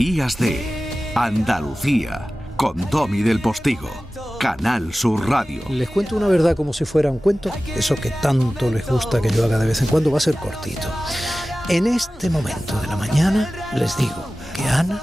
Días de Andalucía con Domi del Postigo, Canal Sur Radio. Les cuento una verdad como si fuera un cuento, eso que tanto les gusta que yo haga de vez en cuando va a ser cortito. En este momento de la mañana les digo que Ana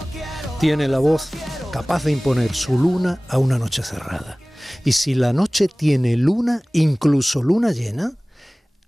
tiene la voz capaz de imponer su luna a una noche cerrada. Y si la noche tiene luna, incluso luna llena,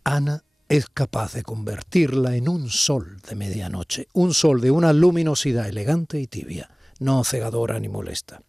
Ana es capaz de convertirla en un sol de medianoche, un sol de una luminosidad elegante y tibia, no cegadora ni molesta.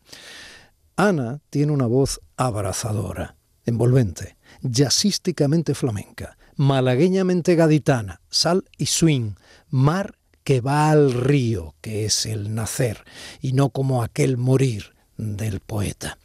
Ana tiene una voz abrazadora, envolvente, jazzísticamente flamenca, malagueñamente gaditana, sal y swing, mar que va al río, que es el nacer, y no como aquel morir del poeta.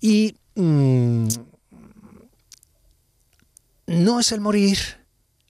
Y mm, no es el morir,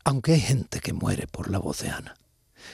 aunque hay gente que muere por la voz de Ana.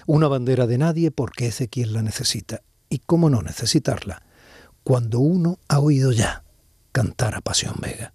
Una bandera de nadie porque es de quien la necesita. ¿Y cómo no necesitarla? Cuando uno ha oído ya cantar a Pasión Vega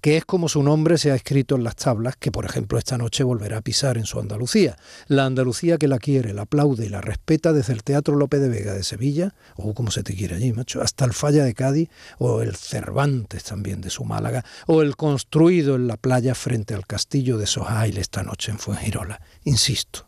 que es como su nombre se ha escrito en las tablas que, por ejemplo, esta noche volverá a pisar en su Andalucía. La Andalucía que la quiere, la aplaude y la respeta desde el Teatro López de Vega de Sevilla, o como se te quiere allí, macho, hasta el Falla de Cádiz, o el Cervantes también de su Málaga, o el construido en la playa frente al castillo de Sohail esta noche en Fuengirola. Insisto,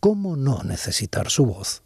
¿cómo no necesitar su voz?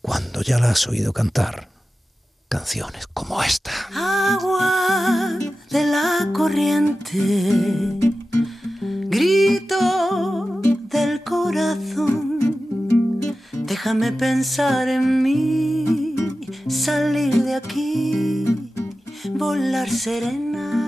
Cuando ya la has oído cantar, canciones como esta. Agua corriente, grito del corazón, déjame pensar en mí, salir de aquí, volar serena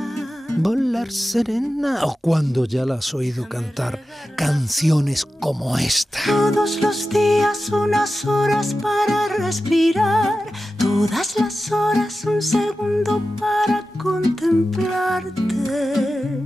volar serena o cuando ya la has oído cantar canciones como esta. Todos los días unas horas para respirar, todas las horas un segundo para contemplarte,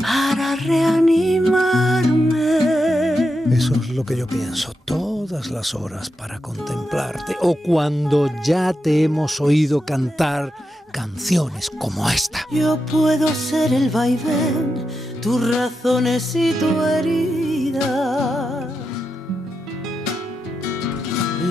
para reanimarme. Eso es lo que yo pienso, todas las horas para contemplarte o cuando ya te hemos oído cantar canciones como esta. Yo puedo ser el vaivén, tus razones y tu herida.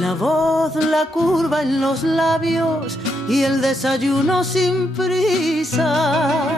La voz, la curva en los labios y el desayuno sin prisa.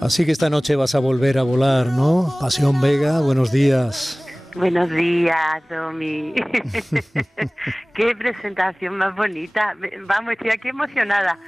Así que esta noche vas a volver a volar, ¿no? Pasión Vega, buenos días. Buenos días, Domi. Qué presentación más bonita. Vamos, estoy aquí emocionada.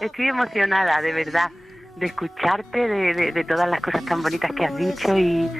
Estoy emocionada, de verdad, de escucharte, de, todas las cosas tan bonitas que has dicho y,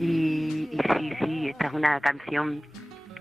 y, sí, sí, esta es una canción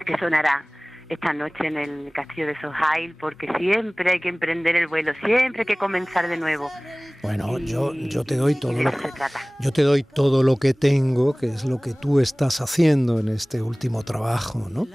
que sonará esta noche en el castillo de Sohail porque siempre hay que emprender el vuelo, siempre hay que comenzar de nuevo. Bueno, yo, yo te doy todo lo que yo te doy todo lo que tengo, que es lo que tú estás haciendo en este último trabajo, ¿no?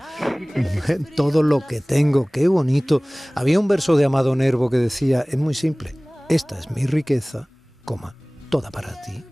todo lo que tengo, qué bonito. Había un verso de Amado Nervo que decía, es muy simple, esta es mi riqueza, coma, toda para ti.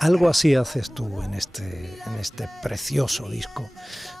Algo así haces tú en este, en este precioso disco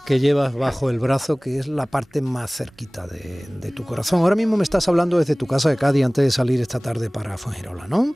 que llevas bajo el brazo, que es la parte más cerquita de, de, tu corazón. Ahora mismo me estás hablando desde tu casa de Cádiz antes de salir esta tarde para Fuengirola, ¿no?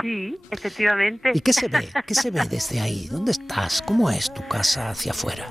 Sí, efectivamente. ¿Y qué se ve? ¿Qué se ve desde ahí? ¿Dónde estás? ¿Cómo es tu casa hacia afuera?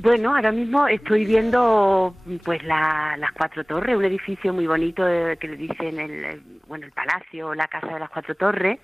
Bueno, ahora mismo estoy viendo pues las cuatro torres, un edificio muy bonito eh, que le dicen el, bueno el palacio, la casa de las cuatro torres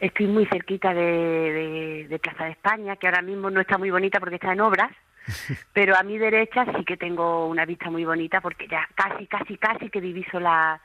Estoy muy cerquita de, Plaza de España, que ahora mismo no está muy bonita porque está en obras, pero a mi derecha sí que tengo una vista muy bonita porque ya casi, casi, casi que diviso la,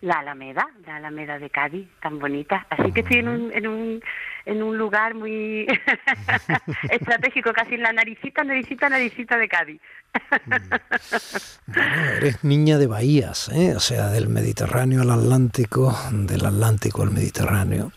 la Alameda, la Alameda de Cádiz, tan bonita. Así que estoy en un, en un, en un lugar muy estratégico, casi en la naricita, naricita, naricita de Cádiz. bueno, eres niña de bahías, ¿eh? o sea, del Mediterráneo al Atlántico, del Atlántico al Mediterráneo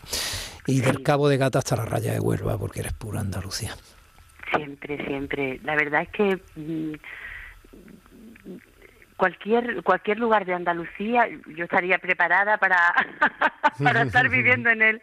y del Cabo de Gata hasta la raya de Huelva, porque eres pura Andalucía. Siempre, siempre. La verdad es que mm, cualquier cualquier lugar de Andalucía yo estaría preparada para, para estar viviendo en él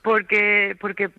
porque porque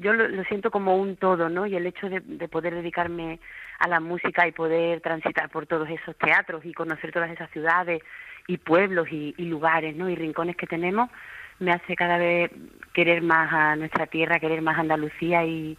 yo lo, siento como un todo no y el hecho de, poder dedicarme a la música y poder transitar por todos esos teatros y conocer todas esas ciudades y pueblos y, y lugares no y rincones que tenemos me hace cada vez querer más a nuestra tierra, querer más Andalucía y,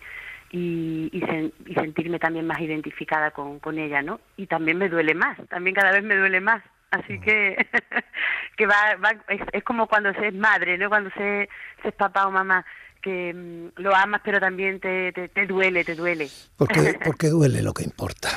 y, y, sentirme también más identificada con, con ella, ¿no? Y también me duele más, también cada vez me duele más. Así que, que va, va es, como cuando se es madre, ¿no? Cuando se, se es papá o mamá que mm, lo amas pero también te, te, te duele, te duele. Porque, porque duele lo que importa.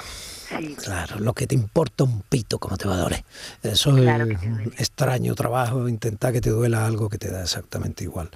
Claro, lo que te importa un pito, como te va a doler. Eso es un extraño trabajo, intentar que te duela algo que te da exactamente igual.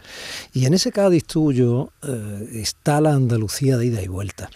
Y en ese Cádiz tuyo eh, está la Andalucía de ida y vuelta.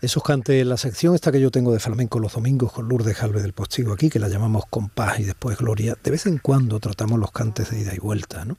Esos cantes, la sección esta que yo tengo de flamenco los domingos con Lourdes Jalve del Postigo aquí, que la llamamos compás y después gloria, de vez en cuando tratamos los cantes de ida y vuelta, ¿no?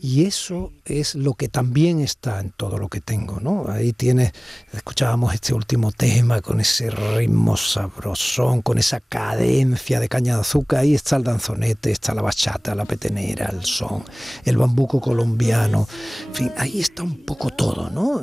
Y eso es lo que también está en todo lo que tengo, ¿no? Ahí tienes, escuchábamos este último tema con ese ritmo sabrosón, con esa cadencia de caña de azúcar, ahí está el danzonete, está la bachata, la petenera, el son, el bambuco colombiano, en fin, ahí está un poco todo, ¿no?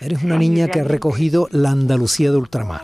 Eres una niña que ha recogido la Andalucía de ultramar.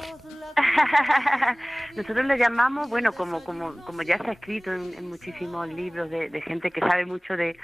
Nosotros le llamamos, bueno, como, como, como ya se ha escrito en, muchísimos libros de, gente que sabe mucho de,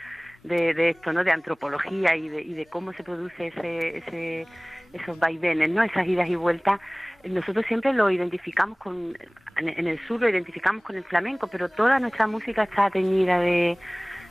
de, esto, ¿no? De antropología y de, y de cómo se produce ese, ese, esos vaivenes, ¿no? Esas idas y vueltas. Nosotros siempre lo identificamos con, en el sur lo identificamos con el flamenco, pero toda nuestra música está teñida de,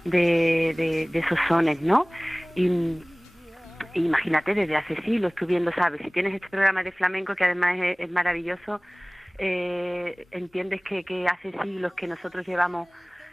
de, esos sones, ¿no? Y imagínate, desde hace siglos tú bien sabes, si tienes este programa de flamenco que además es, maravilloso, eh, entiendes que, que hace siglos que nosotros llevamos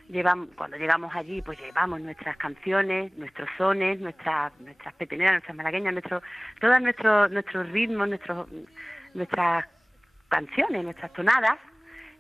llevamos cuando llegamos allí pues llevamos nuestras canciones nuestros sones nuestras nuestras peteneras nuestras malagueñas nuestro todos nuestros nuestros ritmos nuestros nuestras canciones nuestras tonadas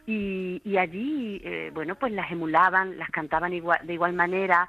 y, y allí eh, bueno pues las emulaban las cantaban igual de igual manera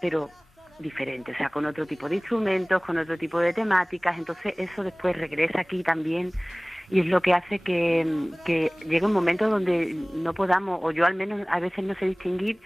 pero diferente, o sea, con otro tipo de instrumentos, con otro tipo de temáticas, entonces eso después regresa aquí también y es lo que hace que, que llegue un momento donde no podamos, o yo al menos a veces no sé distinguir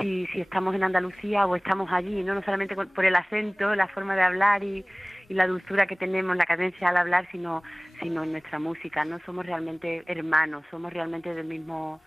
si, si estamos en Andalucía o estamos allí, no, no solamente por el acento, la forma de hablar y, y la dulzura que tenemos, la cadencia al hablar, sino, sino en nuestra música, no somos realmente hermanos, somos realmente del mismo,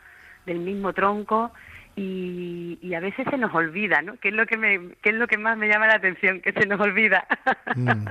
del mismo tronco y, a veces se nos olvida, ¿no? ¿Qué es lo que me, qué es lo que más me llama la atención? Que se nos olvida. Mm.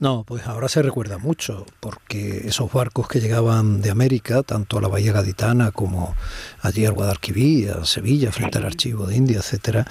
No, pues ahora se recuerda mucho, porque esos barcos que llegaban de América, tanto a la Bahía Gaditana como allí al Guadalquivir, a Sevilla, frente al Archivo de India, etcétera,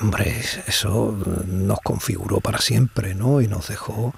hombre, eso nos configuró para siempre, ¿no? Y nos dejó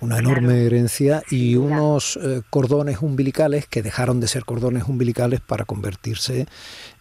una enorme herencia y unos eh, cordones umbilicales que dejaron de ser cordones umbilicales para convertirse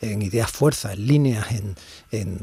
en ideas fuerza, en líneas, en,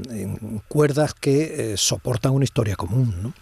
en, cuerdas que eh, soportan una historia común. ¿no?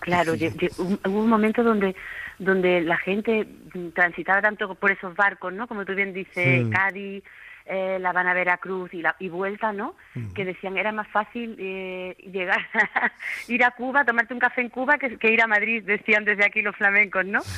Claro, hubo un momento donde donde la gente transitaba tanto por esos barcos, ¿no? Como tú bien dices. Cádiz, eh, La Habana, Veracruz y, la, y vuelta, ¿no? Que decían era más fácil eh, llegar, ir a Cuba, tomarte un café en Cuba que, ir a Madrid, decían desde aquí los flamencos, ¿no?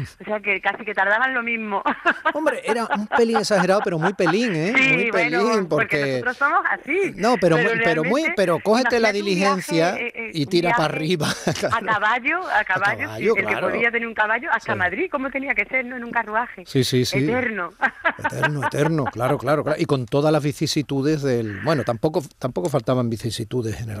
O sea que casi que tardaban lo mismo. Hombre, era un pelín exagerado, pero muy pelín, ¿eh? Sí, muy pelín, porque... nosotros somos así. No, pero, pero, muy, pero cógete la diligencia eh, y tira para arriba. A caballo, a caballo, el que podía tener un caballo, hasta Madrid, ¿cómo tenía que ser, no? En un carruaje. Sí, sí, sí. Eterno. Eterno, eterno, claro, claro, claro y con todas las vicisitudes del... Bueno, tampoco, tampoco faltaban vicisitudes en el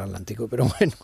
Atlántico, pero bueno,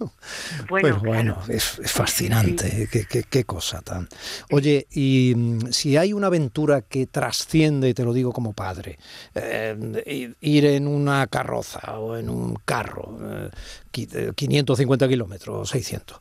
bueno, bueno es, fascinante, Qué, qué, cosa tan... Oye, y mm, si hay una aventura que trasciende, y te lo digo como padre, eh, ir en una carroza o en un carro, 550 eh, kilómetros o 600,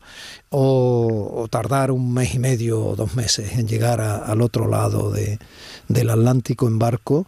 o, tardar un mes y medio o dos meses en llegar al otro lado de, del Atlántico en barco,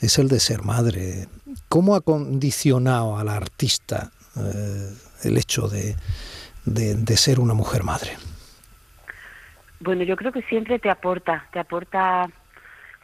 es el de ser madre. ¿Cómo ha condicionado a la artista eh, el hecho de, de, ser una mujer madre? Bueno, yo creo que siempre te aporta, te aporta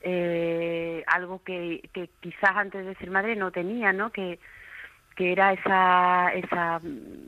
eh, algo que, que, quizás antes de ser madre no tenía, ¿no? Que, que era esa, esa,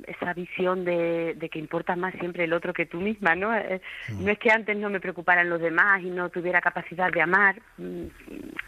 esa visión de, de, que importa más siempre el otro que tú misma, ¿no? Eh. No es que antes no me preocuparan los demás y no tuviera capacidad de amar, mm,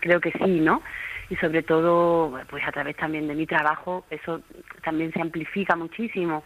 creo que sí, ¿no? Y sobre todo, pues a través también de mi trabajo, eso también se amplifica muchísimo.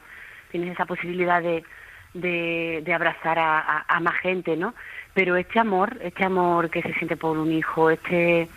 Tienes esa posibilidad de, de, abrazar a, más gente, ¿no? Pero este amor, este amor que se siente por un hijo, este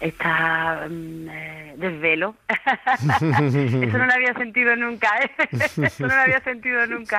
esta mm, eh, desvelo. Eso no lo había sentido nunca, ¿eh? Eso no lo había sentido nunca.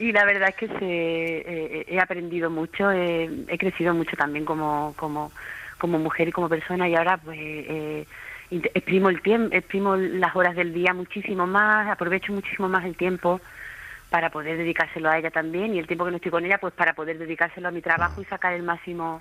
Y la verdad es que se, eh, he aprendido mucho, he crecido mucho también como, como, como mujer y como persona y ahora pues eh, exprimo el tiempo, exprimo las horas del día muchísimo más, aprovecho muchísimo más el tiempo para poder dedicárselo a ella también y el tiempo que no estoy con ella pues para poder dedicárselo a mi trabajo y sacar el máximo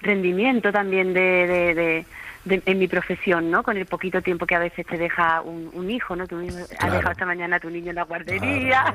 rendimiento también de, de, en mi profesión, ¿no? Con el poquito tiempo que a veces te deja un, hijo, ¿no? Tu has dejado esta mañana a tu niño en la guardería.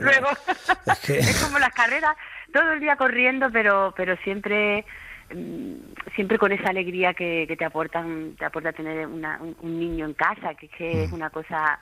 Luego, es, como las carreras, todo el día corriendo, pero, pero siempre siempre con esa alegría que, te aportan te aporta tener un, niño en casa que, que es mm. una cosa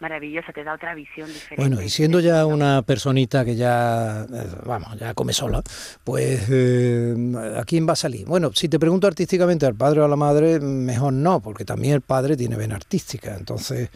maravillosa, te da otra visión diferente. Bueno, y siendo ya una personita que ya, eh, vamos, ya come sola, pues eh, ¿a quién va a salir? Bueno, si te pregunto artísticamente al padre o a la madre, mejor no, porque también el padre tiene vena artística, entonces,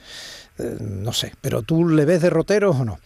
eh, no sé, pero ¿tú le ves derroteros o no?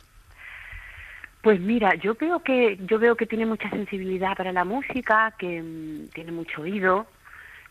Pues mira, yo veo que yo veo que tiene mucha sensibilidad para la música, que mm, tiene mucho oído,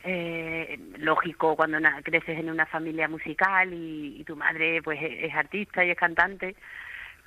eh, lógico cuando creces en una familia musical y, tu madre pues e-, es, artista y es cantante.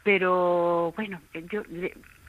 Pero bueno yo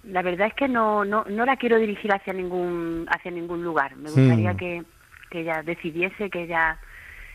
la verdad es que no no no la quiero dirigir hacia ningún hacia ningún lugar. Me gustaría que, que ella decidiese que ella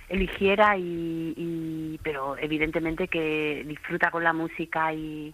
eligiera y, y pero evidentemente que disfruta con la música y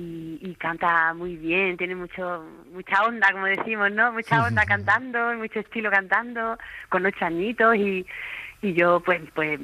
y, canta muy bien, tiene mucho mucha onda, como decimos, ¿no? Mucha onda cantando, mucho estilo cantando, con ocho añitos y, y yo pues pues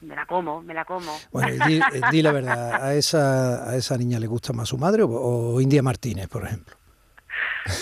me la como, me la como. Bueno, di, di, la verdad, ¿a esa, ¿a esa niña le gusta más su madre o, India Martínez, por ejemplo?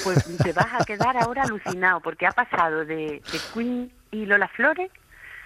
Pues te vas a quedar ahora alucinado, porque ha pasado de, de Queen y Lola Flores,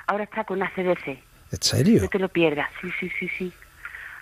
ahora está con ACDC. ¿En serio? No te lo pierdas, sí, sí, sí, sí.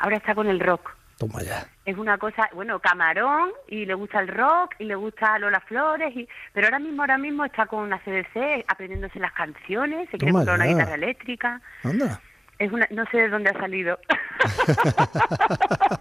Ahora está con el rock. Toma ya. Es una cosa, bueno, camarón, y le gusta el rock, y le gusta Lola Flores, y, pero ahora mismo, ahora mismo está con una CDC aprendiéndose las canciones, se quiere comprar una guitarra eléctrica. Anda. Es una, no sé de dónde ha salido.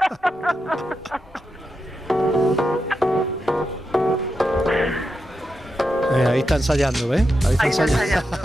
está ensayando. Ahí está, ensayando.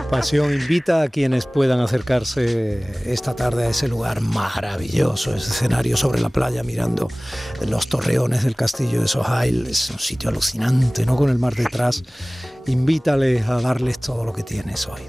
Pasión invita a quienes puedan acercarse esta tarde a ese lugar maravilloso, ese escenario sobre la playa mirando los torreones del castillo de Sohail. Es un sitio alucinante, ¿no? Con el mar detrás. Invítales a darles todo lo que tienes hoy.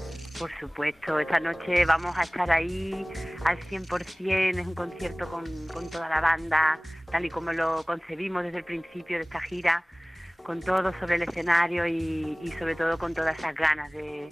Por supuesto, esta noche vamos a estar ahí al 100%, es un concierto con, toda la banda, tal y como lo concebimos desde el principio de esta gira, con todo sobre el escenario y, sobre todo con todas esas ganas de,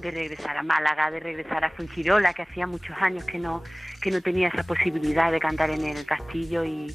regresar a Málaga, de regresar a Fuengirola, que hacía muchos años que no, que no tenía esa posibilidad de cantar en el castillo y,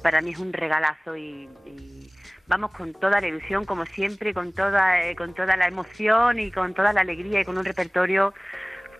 para mí es un regalazo y vamos con toda la ilusión, como siempre, con toda, eh, con toda la emoción y con toda la alegría y con un repertorio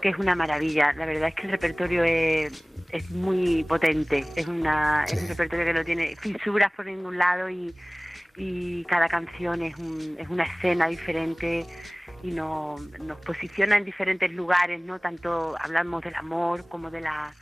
que es una maravilla. La verdad es que el repertorio es, es muy potente, es, una, es un repertorio que no tiene fisuras por ningún lado y, y cada canción es, un, es una escena diferente y no, nos posiciona en diferentes lugares, no tanto hablamos del amor como de la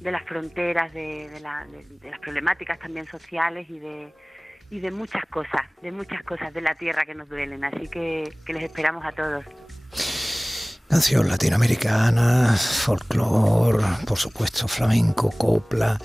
de las fronteras, de, de, la, de las problemáticas también sociales y de, y de muchas cosas, de muchas cosas de la tierra que nos duelen. Así que, les esperamos a todos. Canción latinoamericana, folclore, por supuesto flamenco, copla,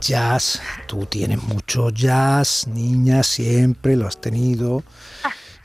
jazz. Tú tienes mucho jazz, niña, siempre lo has tenido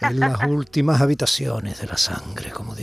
en las últimas habitaciones de la sangre, como.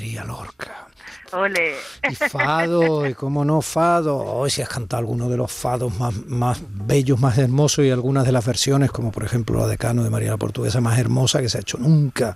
Ole. Y fado, y cómo no fado. Hoy si has cantado alguno de los fados más, más bellos, más hermosos y algunas de las versiones, como por ejemplo la Decano de María la Portuguesa, más hermosa que se ha hecho nunca.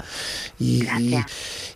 Y,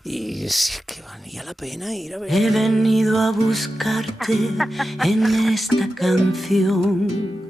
y, si es que valía la pena ir a ver. He venido a buscarte en esta canción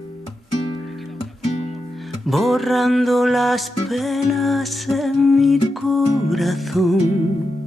borrando las penas en mi corazón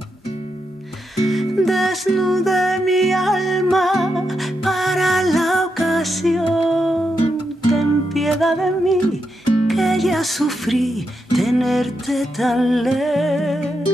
desnude mi alma para la ocasión. Ten piedad de mí, que ya sufrí tenerte tan lejos.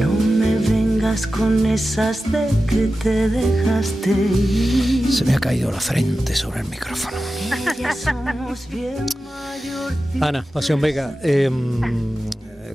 No me vengas con esas de que te dejaste Se me ha caído la frente sobre el micrófono. Ana, Pasión Vega, em,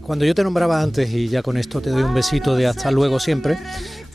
cuando yo te nombraba antes, y ya con esto te doy un besito de hasta luego siempre,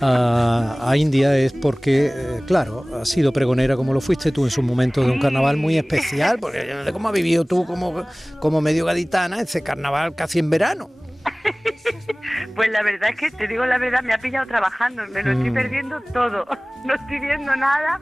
a, India es porque, eh, claro, has sido pregonera como lo fuiste tú en su momento de un carnaval muy especial, porque yo no sé cómo has vivido tú como, como medio gaditana ese carnaval casi en verano. Pues la verdad es que te digo la verdad, me ha pillado trabajando, me lo estoy mm. perdiendo todo, no estoy viendo nada,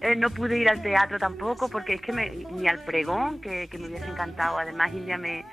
eh, no pude ir al teatro tampoco porque es que me, ni al pregón, que, que me hubiese encantado, además India me,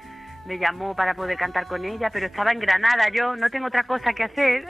me llamó para poder cantar con ella, pero estaba en Granada, yo no tengo otra cosa que hacer,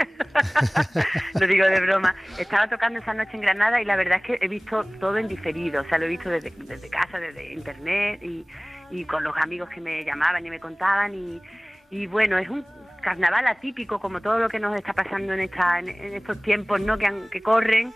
lo digo de broma, estaba tocando esa noche en Granada y la verdad es que he visto todo en diferido, o sea, lo he visto desde, desde casa, desde internet y, y con los amigos que me llamaban y me contaban y, y bueno, es un carnaval atípico como todo lo que nos está pasando en, esta, en, estos tiempos ¿no? que, que corren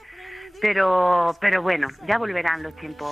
pero pero bueno, ya volverán los tiempos,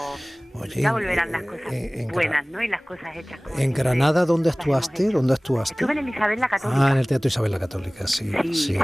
ya volverán las cosas buenas, ¿no? Y las cosas hechas. ¿En Granada dónde actuaste? ¿Dónde actuaste? Estuve en el Isabel la Católica. Ah, en el Teatro Isabel la Católica, sí, sí.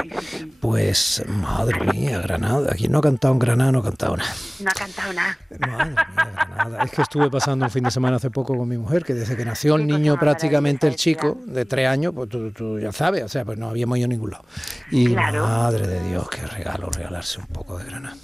pues, madre mía, Granada. Aquí no ha cantado en Granada, no ha cantado nada. No ha cantado nada. Madre mía, Granada. Es que estuve pasando un fin de semana hace poco con mi mujer, que desde que nació el niño prácticamente el chico, de tres años, pues tú, ya sabes, o sea, pues no habíamos ido a ningún lado. Y madre de Dios, qué regalo regalarse un poco de Granada.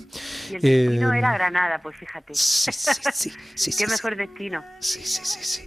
Y el destino era eh, Granada, pues fíjate. Sí, sí, sí. Qué mejor destino. Sí, sí, sí, sí.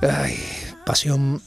Ay, pasión.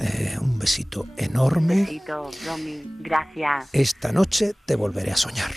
Eh, un besito enorme. Un besito, Romy. Gracias. Esta noche te volveré a soñar.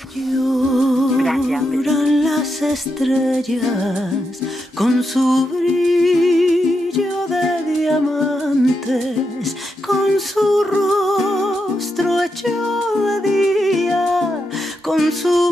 Gracias. las estrellas con su brillo de diamantes, con su rostro hecho de día, con su